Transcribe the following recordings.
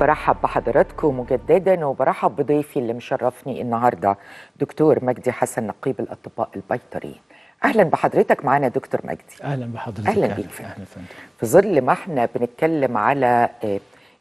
برحب بحضراتكم مجددا وبرحب بضيفي اللي مشرفني النهارده دكتور مجدي حسن نقيب الأطباء البيطريين. أهلا بحضرتك معانا دكتور مجدي. أهلا بحضرتك. أهلا بيك. أهلا فندم. في ظل ما إحنا بنتكلم على آه،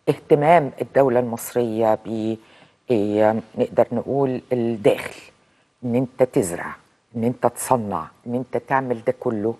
اهتمام الدولة المصرية ب آه، نقدر نقول الداخل إن أنت تزرع إن أنت تصنع إن أنت تعمل ده كله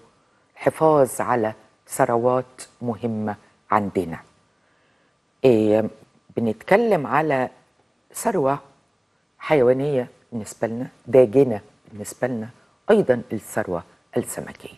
حفاظ على ثروات مهمة عندنا. آه، بنتكلم على ثروة حيوانية بالنسبة لنا داجنة بالنسبة لنا أيضا الثروة السمكية.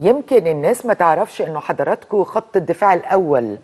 يمكن الناس ما تعرفش إنه حضراتكم خط الدفاع الأول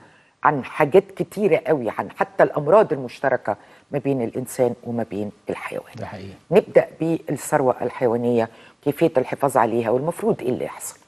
عن حاجات كتيرة قوي عن حتى الأمراض المشتركة ما بين الإنسان وما بين الحيوان. ده حقيقي. نبدأ بالثروة الحيوانية كيفية الحفاظ عليها والمفروض إيه اللي يحصل.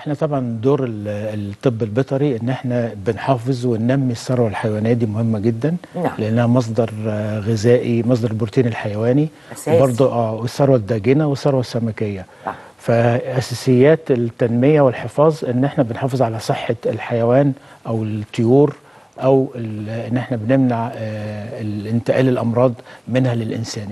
إحنا طبعا دور ال- الطب البيطري إن إحنا بنحافظ وننمي الثروة الحيوانية دي مهمة جدا نعم. لأنها مصدر آه، غذائي مصدر البروتين الحيواني. وبرضه آه والثروة الداجنة والثروة السمكية آه. فأساسيات التنمية والحفاظ إن إحنا بنحافظ على صحة الحيوان أو الطيور أو إن إحنا بنمنع آه، الانتقال الأمراض منها للإنسان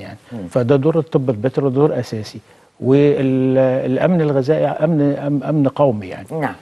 يعني فده دور الطب البيطري ودور أساسي والأمن الغذائي امن أمن قومي يعني. نعم.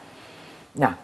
نعم.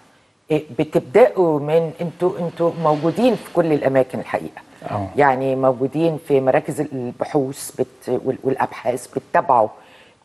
إيه بتبدأوا من أنتوا أنتوا موجودين في كل الأماكن الحقيقة. آه. يعني موجودين في مراكز البحوث بت وال- والأبحاث بتتابعوا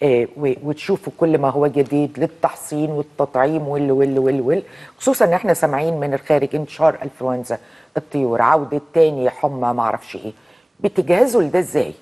إيه وتشوفوا كل ما هو جديد للتحصين والتطعيم وال وال وال وال. خصوصا إن إحنا سامعين من الخارج انتشار انفلونزا الطيور عودة تاني حمى ما أعرفش إيه. بتجهزوا لده إزاي؟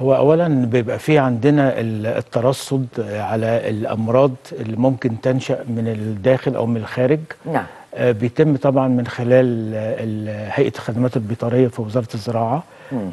هو اولا بيبقى في عندنا ال- الترصد على الأمراض اللي ممكن تنشأ من الداخل أو من الخارج. نعم. آه، بيتم طبعا من خلال ال- هيئة الخدمات البيطرية في وزارة الزراعة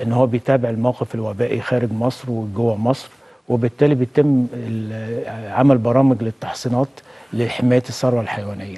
إن هو بيتابع الموقف الوبائي خارج مصر وجوه مصر. وبالتالي بيتم عمل برامج للتحصينات لحماية الثروة الحيوانية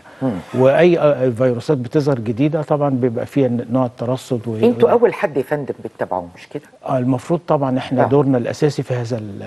وأي فيروسات بتظهر جديدة طبعا بيبقى فيها نوع الترصد و- أنتوا أول حد يا فندم بتتابعوه مش كده؟ المفروض طبعا إحنا آه. دورنا الأساسي في هذا ال-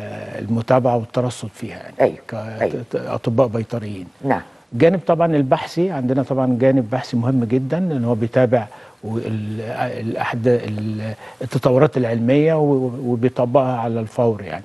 المتابعة والترصد فيها يعني أيوة. كاطباء بيطريين نعم جانب طبعا البحثي عندنا طبعا جانب بحثي مهم جدا إن هو بيتابع الاحداث التطورات العلمية وبيطبقها على الفور يعني.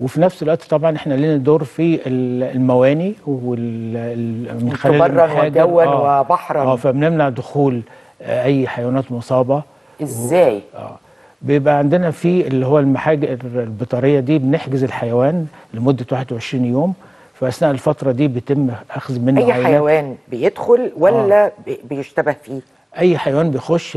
وفي نفس الوقت طبعا إحنا لنا دور في ال- المواني وال ال- من خلال برا المحاجر. وجوا وبحرا. آه فبنمنع دخول آه، أي حيوانات مصابة إزاي؟ آه بيبقى عندنا في اللي هو المحاجر البيطريه دي بنحجز الحيوان لمدة 21 يوم فأثناء الفترة دي بيتم أخذ منه أي عينات. حيوان بيدخل ولا بي- بيشتبه فيه أي حيوان بيخش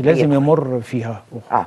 لازم بيدخل. يمر فيها آه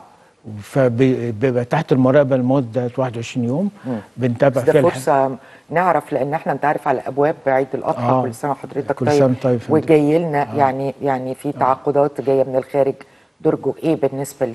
فبيبقى تحت المراقبة لمدة 21 يوم بنتابع ده فيها الح- فرصة نعرف لأن إحنا أنت عارف على ابواب عيد الاضحى آه. كل سنة وحضرتك كل طيب. سنة طيب. وجاي لنا يعني يعني في تعاقدات جاية من الخارج درجه إيه بالنسبة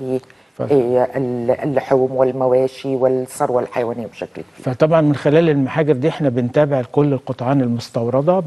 ف- إيه ال- اللحوم والمواشي والثروة الحيوانية بشكل كبير؟ فطبعا من خلال المحاجر دي إحنا بنتابع كل القطعان المستوردة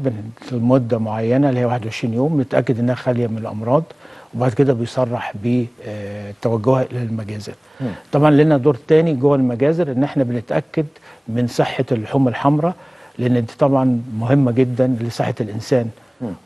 لمدة معينة اللي هي 21 يوم نتاكد إنها خالية من الأمراض. وبعد كده بيصرح بتوجهها إلى المجازر. طبعا لنا دور تاني جوه المجازر إن إحنا بنتأكد من صحة اللحوم الحمراء لأن دي طبعا مهمة جدا لصحة الإنسان.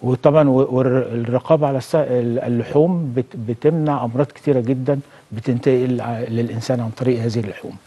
وطبعا والرقابه على اللحوم بت- بتمنع أمراض كتيرة جدا بتنتقل للإنسان عن طريق هذه اللحوم.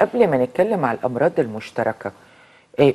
قبل ما نتكلم على الأمراض المشتركة إيه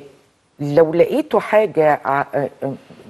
لو لقيتوا حاجة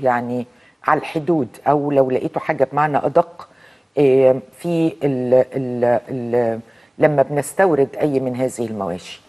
يعني على الحدود أو لو لقيتوا حاجة بمعنى أدق إيه في ال ال ال لما بنستورد أي من هذه المواشي.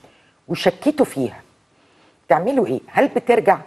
وشكيتوا فيها. تعملوا إيه؟ هل بترجع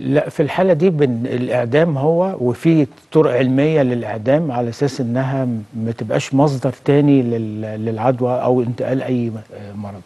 لا في الحالة دي بن الإعدام هو وفي طرق علمية للإعدام على أساس إنها ما تبقاش مصدر تاني لل- للعدوى أو انتقال أي مرض.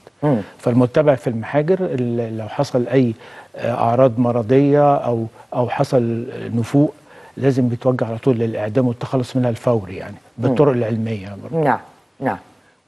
فالمتبع في المحاجر ال- لو حصل أي أعراض مرضية أو أو حصل نفوق لازم بيتوجه على طول للإعدام والتخلص منها الفوري يعني بالطرق العلمية برضه. نعم نعم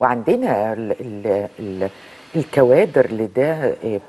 وعندنا ال ال ال الكوادر لده إيه،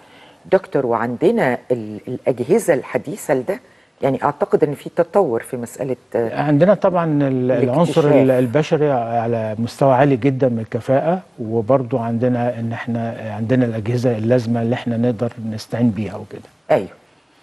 دكتور وعندنا ال الأجهزة الحديثة لده. يعني أعتقد أن في تطور في مسألة آه، عندنا طبعا ال- العنصر البشري على مستوى عالي جدا من الكفاءة وبرضو عندنا إن إحنا عندنا الأجهزة اللازمة اللي إحنا نقدر نستعين بيها وكده. أيوه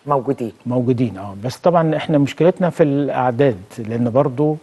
موجودين. موجودين آه. بس طبعا إحنا مشكلتنا في الأعداد لأن برضو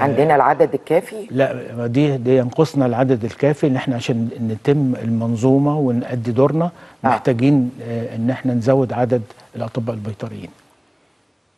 عندنا العدد الكافي؟ لا دي دي ينقصنا العدد الكافي إن إحنا عشان نتم المنظومة ونأدي دورنا آه. محتاجين آه، إن إحنا نزود عدد الأطباء البيطريين.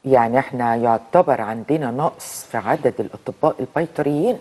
يعني إحنا يعتبر عندنا نقص في عدد الأطباء البيطريين؟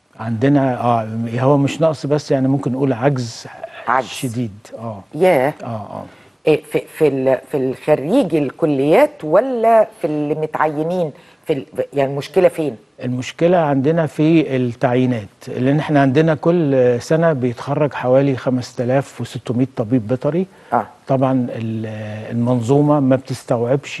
عندنا آه هو مش نقص بس يعني ممكن نقول عجز, عجز. شديد آه. ياه. آه آه. إيه في في في الخريج الكليات ولا في اللي متعينين؟ في ال- يعني المشكلة فين؟ المشكلة عندنا في التعيينات لأن إحنا عندنا كل سنة بيتخرج حوالي 5600 طبيب بيطري آه. طبعا ال- المنظومة ما بتستوعبش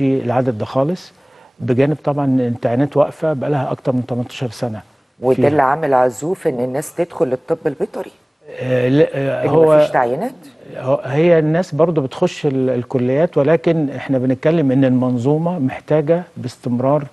العدد ده خالص بجانب طبعا التعيينات واقفة بقالها أكتر من 18 سنة وده فيها. اللي عامل عزوف إن الناس تدخل الطب البيطري آه لا، آه، هو مفيش تعيينات هي الناس برضو بتخش ال- الكليات ولكن إحنا بنتكلم إن المنظومة محتاجة باستمرار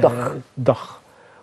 ضخ. ضخ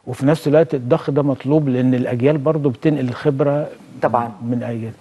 وفي نفس الوقت الضخ ده مطلوب لأن الأجيال برضو بتنقل الخبره طبعا. من أجيال.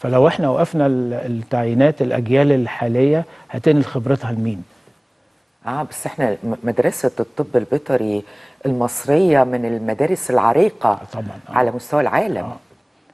فلو إحنا وقفنا ال- التعيينات الأجيال الحالية هتنقل خبرتها لمين؟ آه بس إحنا مدرسة الطب البيطري المصرية من المدارس العريقة طبعا. آه. على مستوى العالم.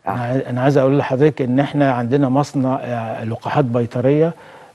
أنا عايز- أنا عايز أقول لحضرتك إن إحنا عندنا مصنع آه، لقاحات بيطرية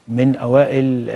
من أوائل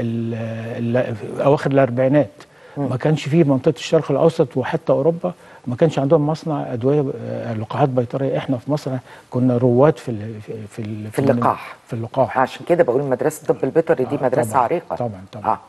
أواخر الأربعينات. ما كانش فيه منطقة الشرق الأوسط وحتى أوروبا ما كانش عندهم مصنع أدوية آه، لقاحات بيطرية. إحنا في مصر كنا رواد في ال في في, ال- في اللقاح. في اللقاح. عشان كده بقول مدرسه الطب البيطري دي آه، مدرسة طبعاً، عريقة. طبعاً، طبعاً. آه.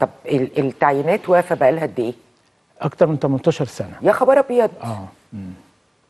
طب ال- التعيينات واقفة بقى لها قد إيه؟ أكتر من 18 سنة. يا خبر أبيض. آه مم.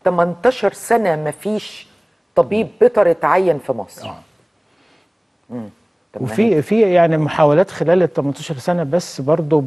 18 سنة ما فيش طبيب بيطري اتعين في مصر. آه. هي- وفي في يعني محاولات خلال ال 18 سنة بس برضه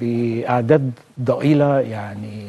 بأعداد ضئيلة يعني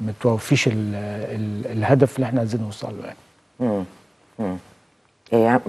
ما- توفيش ال- ال- الهدف اللي إحنا عايزين نوصل له يعني مم. مم. يعني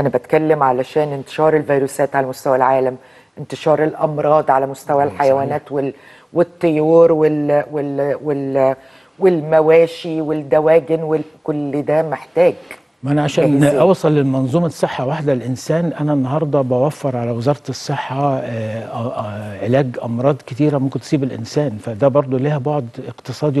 أنا بتكلم علشان انتشار الفيروسات على مستوى العالم انتشار الأمراض على مستوى صحيح. الحيوانات وال... والطيور وال... وال... وال... والمواشي والدواجن وكل ده محتاج ما أنا عشان. أوصل للمنظومة صحه واحدة للانسان أنا النهارده بوفر على وزارة الصحة آه، آه، آه، علاج أمراض كتيرة ممكن تصيب الإنسان فده برضه ليها بعد اقتصادي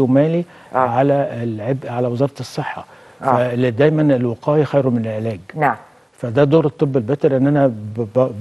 ومالي آه. على العبء على وزارة الصحة آه. فدايما الوقاية خير من العلاج نعم فده دور الطب البيطري إن أنا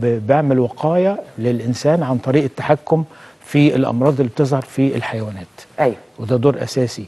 بعمل وقاية للإنسان عن طريق التحكم في الأمراض اللي بتظهر في الحيوانات أيوه وده دور أساسي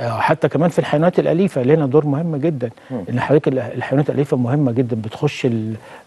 حتى كمان في الحيوانات الأليفة لنا دور مهم جدا. إن حضرتك ال- الحيوانات الأليفة مهمة جدا بتخش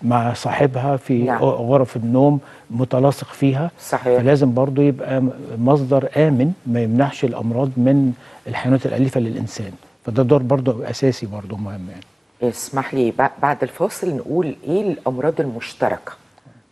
مع صاحبها في نعم. غرف النوم متلاصق فيها. صحيح. فلازم برضو يبقى مصدر آمن ما يمنعش الأمراض من الحيوانات الأليفة للإنسان. فده دور برضو أساسي برضو مهم يعني. اسمح لي بع- بعد الفاصل نقول إيه الأمراض المشتركة؟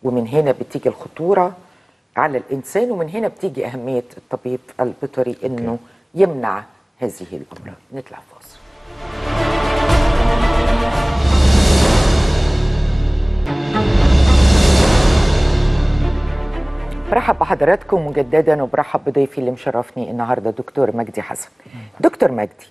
ومن هنا بتيجي الخطورة على الإنسان ومن هنا بتيجي أهمية الطبيب البيطري إنه يمنع هذه الامراض نطلع فاصل. برحب بحضراتكم مجددا وبرحب بضيفي اللي مشرفني النهارده دكتور مجدي حسن. دكتور مجدي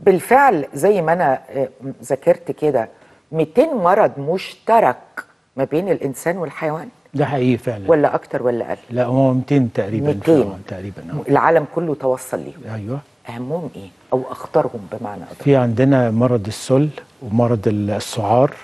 بالفعل زي ما أنا آه، ذاكرت كده 200 مرض مشترك ما بين الإنسان والحيوان. ده حقيقي فعلا. ولا أكتر ولا أقل. لا هو 200 تقريبا 200 آه، تقريبا آه. العالم كله توصل ليهم. أيوه. أهمهم إيه؟ أو أخطرهم بمعنى أدق. في عندنا مرض السل ومرض السعار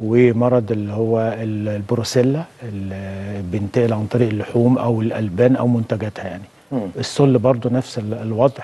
ومرض اللي هو ال- البروسيلا اللي بينتقل عن طريق اللحوم أو الألبان أو منتجاتها يعني. مم. السل برضو نفس ال- الوضع.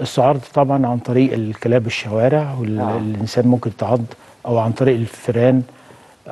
السعار ده طبعا عن طريق الكلاب الشوارع آه. والانسان ممكن يتعض أو عن طريق الفئران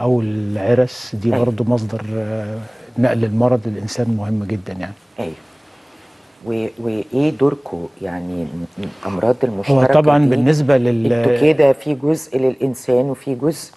أو العرس دي أيوة. برضو مصدر آه، نقل المرض للإنسان مهم جدا يعني. أيوه. وإيه دوركم يعني الامراض هو المشتركة طبعا دي؟ بالنسبة لل أنتوا كده في جزء للإنسان وفي جزء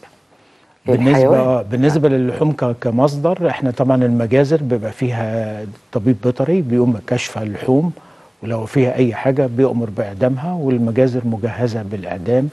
بالنسبة آه، بالنسبة للحوم كمصدر إحنا طبعا المجازر بيبقى فيها طبيب بيطري بيقوم بكشف اللحوم ولو فيها أي حاجة بيأمر بإعدامها والمجازر مجهزة بالإعدام.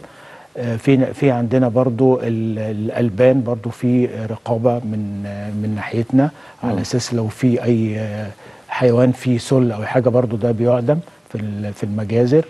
في في عندنا برضو ال- الألبان برضو في رقابة من من ناحيتنا على أساس لو في أي حيوان فيه سل أو حاجة برضو ده بيعدم في في المجازر.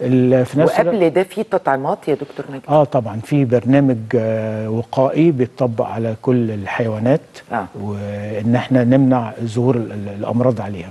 ال- في نفس وقبل ده في تطعيمات يا دكتور نجم؟ آه طبعا في برنامج آه، وقائي بيتطبق على كل الحيوانات آه. وإن إحنا نمنع ظهور ال- ال- الأمراض عليها.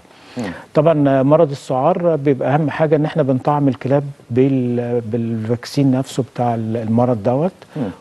طبعا مرض السعار بيبقى أهم حاجة إن إحنا بنطعم الكلاب بال- بالفاكسين نفسه بتاع ال- المرض دوت.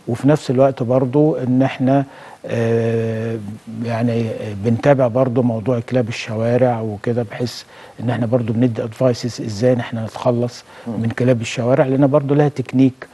وفي نفس الوقت برضو إن إحنا آه، يعني بنتابع برضو موضوع كلاب الشوارع وكده بحيث إن إحنا برضو بندي advices إزاي إن إحنا نتخلص من كلاب الشوارع لأن برضو لها تكنيك.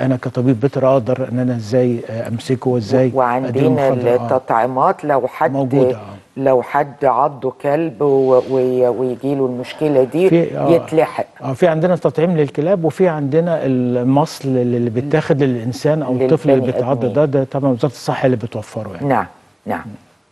أنا كطبيب بيطري أقدر إن أنا إزاي أمسكه وإزاي وعندنا. التطعيمات لو حد موجودة، آه. لو حد عضه كلب ويجي له المشكلة دي آه. يتلحق آه في عندنا تطعيم للكلاب وفي عندنا المصل اللي بيتاخد للإنسان أو الطفل اللي بيتعض. ده ده طبعا وزارة الصحة اللي بتوفره يعني نعم نعم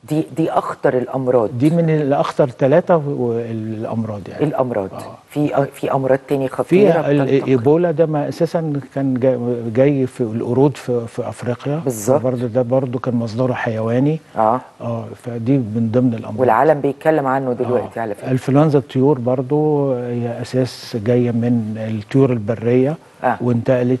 دي دي أخطر الأمراض دي من الأخطر ثلاثة الامراض يعني الأمراض في في أمراض تاني في خطيره بتنتقل. الإيبولا ده ما أساسا كان جاي, جاي في القرود في, في أفريقيا بالظبط. برضه ده برضه كان مصدره حيواني آه آه فدي من ضمن الأمراض والعالم بيتكلم عنه دلوقتي آه. على فكرة انفلونزا الطيور برضو هي أساس جاية من الطيور البرية آه. وانتقلت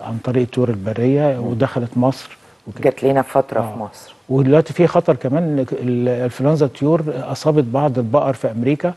عن طريق الطيور البرية ودخلت مصر. جات لنا فترة آه. في مصر ودلوقتي في خطر كمان ال- الإنفلونزا الطيور أصابت بعض البقر في أمريكا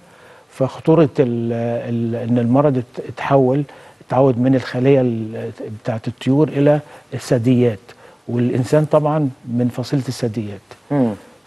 فخطورة ال ال إن المرض ات- اتحول اتعود من الخلية ال- بتاعت الطيور إلى الثدييات والإنسان طبعا من فصيلة الثدييات.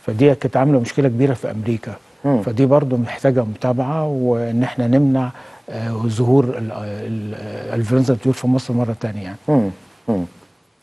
فدي كانت عاملة مشكلة كبيرة في أمريكا مم. فدي برضو محتاجة متابعة وإن إحنا نمنع آه، ظهور ال- ال- الإنفلونزا الطيور في مصر مرة تانية يعني مم. مم.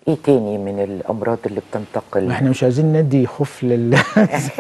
إيه تاني من الأمراض اللي بتنتقل؟ إحنا مش عايزين ندي خوف لل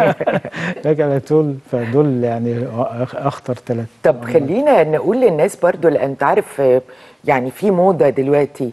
لكن على طول فدول يعني أخطر ثلاث طب خلينا نقول للناس برضو لأن أنت عارف آه، يعني في موضة دلوقتي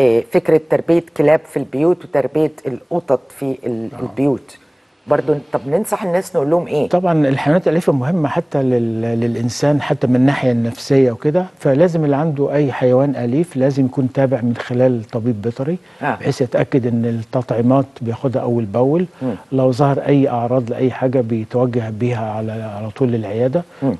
آه، فكرة تربية كلاب في البيوت وتربية القطط في ال- البيوت. برضو طب ننصح الناس نقول لهم إيه طبعا الحيوانات الأليفة مهمة حتى لل... للإنسان حتى من الناحيه النفسية وكده فلازم اللي عنده أي حيوان أليف لازم يكون تابع من خلال طبيب بيطري آه. بحيث يتأكد إن التطعيمات بياخدها أول بأول. لو ظهر أي أعراض لأي حاجة بيتوجه بيها على على طول للعيادة مم.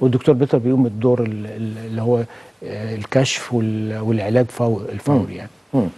والدكتور بيطري بيقوم الدور ال- ال- اللي هو آه، الكشف وال... والعلاج فور الفوري يعني مم.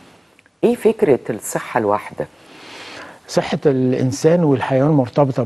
إيه فكرة الصحة الواحدة صحة الإنسان والحيوان مرتبطة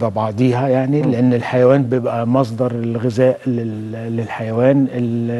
ببعضيها يعني لأن الحيوان بيبقى مصدر الغذاء لل- للحيوان. ال-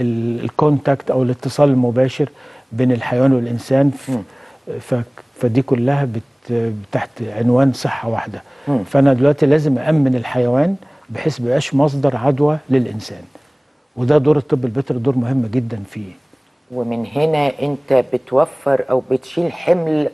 ال- الكونتاكت أو الاتصال المباشر بين الحيوان والإنسان فدي كلها تحت عنوان صحة واحدة. فأنا دلوقتي لازم أأمن الحيوان بحيث ميبقاش مصدر عدوى للإنسان. وده دور الطب البيطري دور مهم جدا فيه. ومن هنا أنت بتوفر أو بتشيل حمل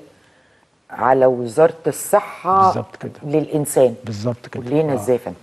على وزارة الصحة بالظبط كده. للإنسان. بالظبط كده. لينا آه. إزاي فندم؟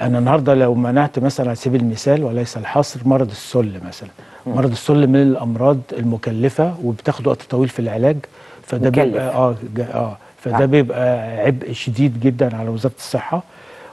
أنا النهارده لو منعت مثلا على سبيل المثال وليس الحصر مرض السل مثلا. مرض السل من الأمراض المكلفة وبتاخد وقت طويل في العلاج فده مكلف. بيبقى آه جا- آه. فده آه. بيبقى عبء شديد جدا على وزارة الصحة.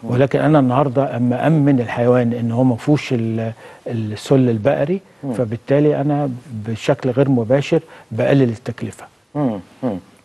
ولكن أنا النهارده أما أمن الحيوان إن هو ما فيهوش ال- السل البقري فبالتالي أنا بشكل غير مباشر بقلل التكلفة.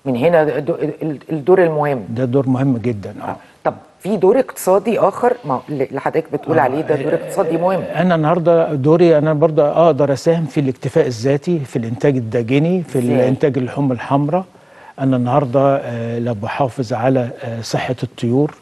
من هنا دو- ال- الدور المهم. ده دور مهم جدا آه. طب في دور اقتصادي آخر؟ ما اللي حضرتك بتقول عليه ده دور اقتصادي مهم. أنا النهارده دوري أنا برضه أقدر أساهم في الاكتفاء الذاتي في الإنتاج الداجني في؟ الإنتاج اللحوم الحمراء. أنا النهارده آه، لو بحافظ على آه، صحة الطيور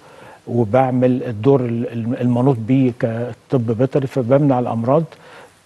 وبعمل الدور ال- الم- المنوط بيه كطب بيطري فبمنع الأمراض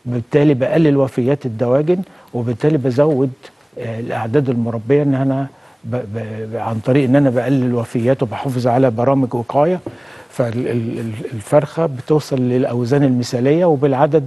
بالتالي بقلل وفيات الدواجن وبالتالي بزود آه، الأعداد المربية إن أنا ب ب عن طريق إن أنا بقلل الوفيات وبحافظ على برامج وقاية فالفرخه بتوصل للأوزان المثالية وبالعدد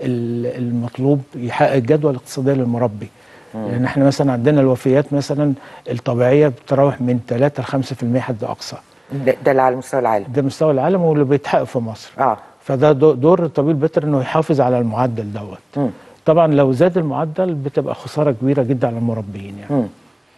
ال- المطلوب يحقق الجدوى الاقتصادية للمربي. لأن إحنا مثلا عندنا الوفيات مثلا الطبيعية بتتراوح من 3 ل 5% حد أقصى. ده, ده على مستوى العالم. ده مستوى العالم واللي بيتحقق في مصر. آه. فده دو- دور الطبيب البيطري إنه يحافظ على المعدل دوت. طبعا لو زاد المعدل بتبقى خسارة كبيرة جدا على المربيين يعني. مم.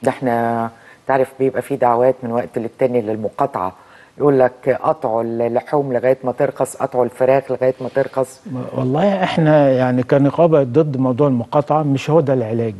ده إحنا تعرف بيبقى في دعوات من وقت للتاني للمقاطعة. يقول لك قطعوا اللحوم لغاية ما ترخص قطعوا الفراخ لغاية ما ترخص. والله إحنا يعني كنقابة ضد موضوع المقاطعة مش هو ده العلاج.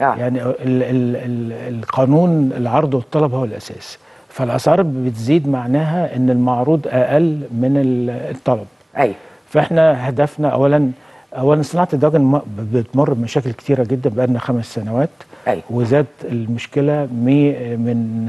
آه. يعني ال ال ال القانون العرض والطلب هو الأساس. فالأسعار بتزيد معناها إن المعروض أقل من ال- الطلب. أيوه. فإحنا هدفنا اولا اولا صناعة الدواجن م- بتمر بمشاكل كتيرة جدا بقالنا خمس سنوات. أيوة. وزاد المشكلة مي- من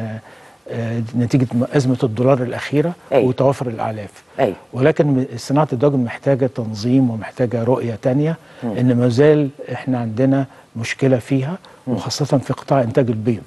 آه، نتيجة أزمة الدولار الأخيرة أيوة. وتوافر الأعلاف. أيوة. ولكن صناعة الدواجن محتاجة تنظيم ومحتاجة رؤية تانية إن ما زال إحنا عندنا مشكلة فيها وخاصة في قطاع إنتاج البيض.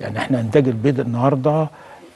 يعني إحنا إنتاج البيض النهارده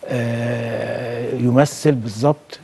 آه، يمثل بالظبط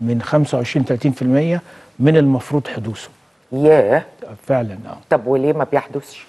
من 25 30% من المفروض حدوثه. ياه فعلا آه. طب وليه ما بيحدثش؟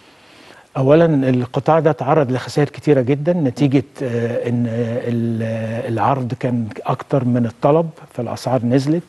اولا القطاع ده تعرض لخسائر كتيرة جدا نتيجة آه، إن آه، ال- العرض كان أكتر من الطلب فالأسعار نزلت.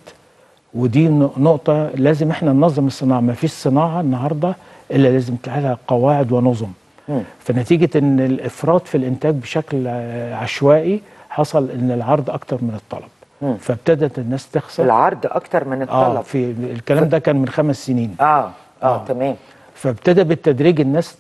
ودي نقطة لازم إحنا ننظم الصناعة. ما فيش صناعة النهارده إلا لازم لها قواعد ونظم. مم. فنتيجة إن الإفراط في الإنتاج بشكل آه، عشوائي حصل إن العرض أكتر من الطلب. مم. فابتدت الناس تخسر. العرض أكتر من آه الطلب. في الكلام ده كان من خمس سنين. آه آه, آه. تمام. فابتدى بالتدريج الناس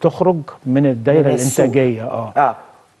تخرج من الدايرة من. الإنتاجية. آه. آه.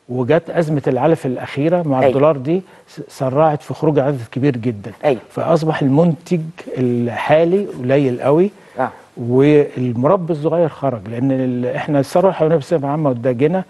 وجت أزمة العلف الأخيرة مع أيوة. الدولار دي سرعت في خروج عدد كبير جدا. أيوة. فأصبح المنتج الحالي قليل قوي. آه. والمربي الصغير خرج. لأن إحنا الثروه الحيوانيه بصفه عامه والداجنه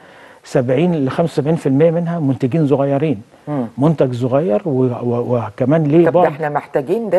70 ل 75% منها منتجين صغيرين مم. منتج صغير وكمان ليه طب إحنا محتاجين ده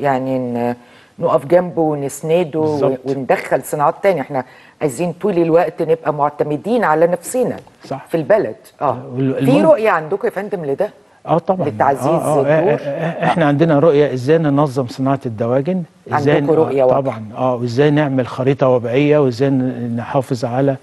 يعني نقف جنبه ونسنده. وندخل صناعات تانية إحنا عايزين طول الوقت نبقى معتمدين على نفسنا صح. في البلد آه في رؤية عندكم يا فندم لده آه طبعا لتعزيز آه الدور؟ آه آه إحنا عندنا رؤية إزاي ننظم صناعة الدواجن إزاي عندكم رؤية آه. طبعا آه وازاي نعمل خريطة وبائيه وازاي نحافظ على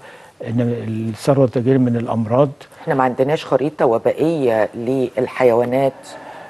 الثروة التجاريه من الأمراض إحنا ما عندناش خريطة وبائية للحيوانات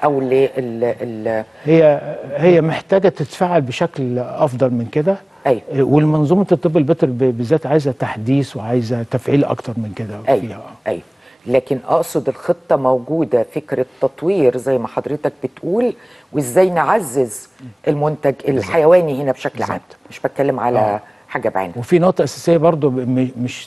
أو لل. هي هي محتاجة تتفعل بشكل أفضل من كده أيوة. والمنظومة الطب البيطري بالذات عايزة تحديث وعايزة تفعيل أكتر من كده أيوه فيها أيوه لكن أقصد الخطة موجودة فكرة تطوير زي ما حضرتك بتقول وإزاي نعزز المنتج الحيواني هنا بشكل عام. مش بتكلم على آه. حاجة بعينها وفي نقطة أساسية برضو م- مش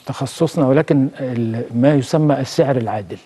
تخصصنا ولكن ما يسمى السعر العادل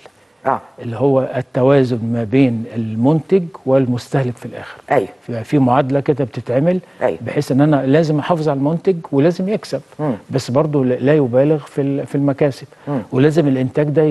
آه اللي هو التوازن ما بين المنتج والمستهلك في الآخر أيوه في- في معادلة كده بتتعمل أيوة. بحيث إن أنا لازم أحافظ على المنتج ولازم يكسب مم. بس برضه لا- يبالغ في في المكاسب مم. ولازم الإنتاج ده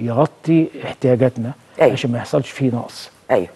يغطي احتياجاتنا أيوة. عشان ما يحصلش فيه نقص أيوه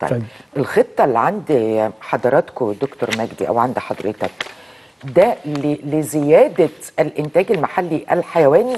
طيب طيب. الخطة اللي عند حضراتكم دكتور مجدي أو عند حضرتك ده لزيادة الإنتاج المحلي الحيواني.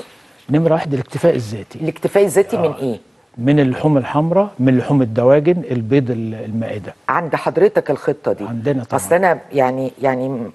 نمرة واحد الاكتفاء الذاتي. الاكتفاء الذاتي من إيه؟ من اللحوم الحمراء من لحوم الدواجن البيض ال- المائدة. عند حضرتك الخطة دي. عندنا طبعا. أصل أنا يعني يعني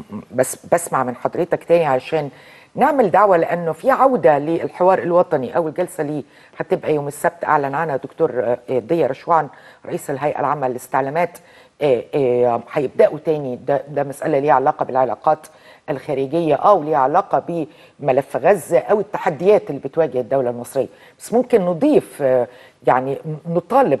بس بسمع من حضرتك تاني عشان نعمل دعوة لأنه في عودة للحوار الوطني. أول جلسة ليه هتبقى يوم السبت أعلن عنها دكتور آه، ضياء رشوان رئيس الهيئة العامة للاستعلامات. آه، آه، هيبدأوا تاني. ده ده مسألة ليها علاقة بالعلاقات الخارجية أو ليها علاقة بملف غزة أو التحديات اللي بتواجه الدولة المصرية. بس ممكن نضيف آه، يعني نطالب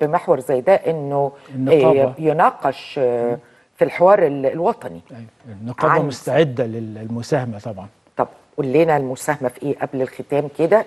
بمحور زي ده إنه النقابة. آه، يناقش آه، في الحوار ال- الوطني. أيوة. النقابة مستعدة لل- للمساهمة طبعا. طب قول لنا المساهمة في إيه قبل الختام كده؟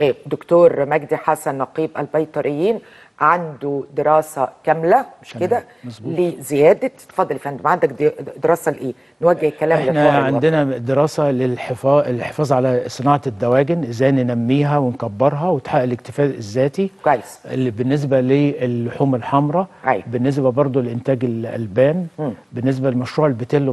آه، دكتور مجدي حسن نقيب البيطريين عنده دراسة كاملة مش كده. لزيادة اتفضل يا فندم عندك دراسة لإيه نوجه الكلام إحنا. عندنا دراسة للحفاظ الحفاظ على صناعة الدواجن إزاي ننميها ونكبرها وتحقق الاكتفاء الذاتي كويس اللي بالنسبة للحوم الحمراء أيوة. بالنسبة برضو لإنتاج الالبان مم. بالنسبة لمشروع البتيلو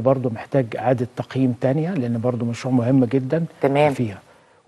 برضو محتاج إعادة تقييم تانية لأن برضو مشروع مهم جدا تمام. فيها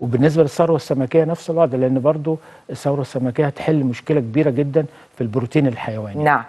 وبالنسبة للثروة السمكية نفس الوضع لأن برضو الثروة السمكية هتحل مشكلة كبيرة جدا في البروتين الحيواني. نعم.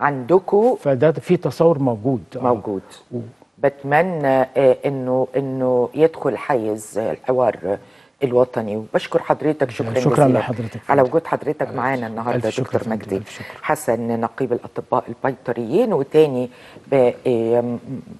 عندكم فده في تصور موجود. آه. موجود. و- بتمنى آه، إنه إنه يدخل حيز آه، الحوار آه، الوطني. وبشكر حضرتك شكرا شكراً لحضرتك. على وجود حضرتك معانا النهارده دكتور مجدي. حسن نقيب الأطباء البيطريين وتاني آم،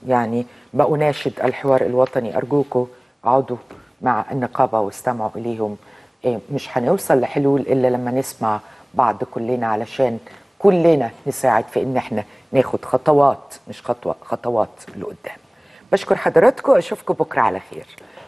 يعني بأناشد الحوار الوطني. أرجوكم اقعدوا مع النقابة واستمعوا إليهم. آه، مش هنوصل لحلول إلا لما نسمع بعض كلنا علشان كلنا نساعد في إن إحنا ناخد خطوات مش خطوة خطوات لقدام. بشكر حضراتكم أشوفكم بكرة على خير.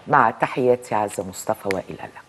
مع تحياتي عزة مصطفى وإلى اللقاء.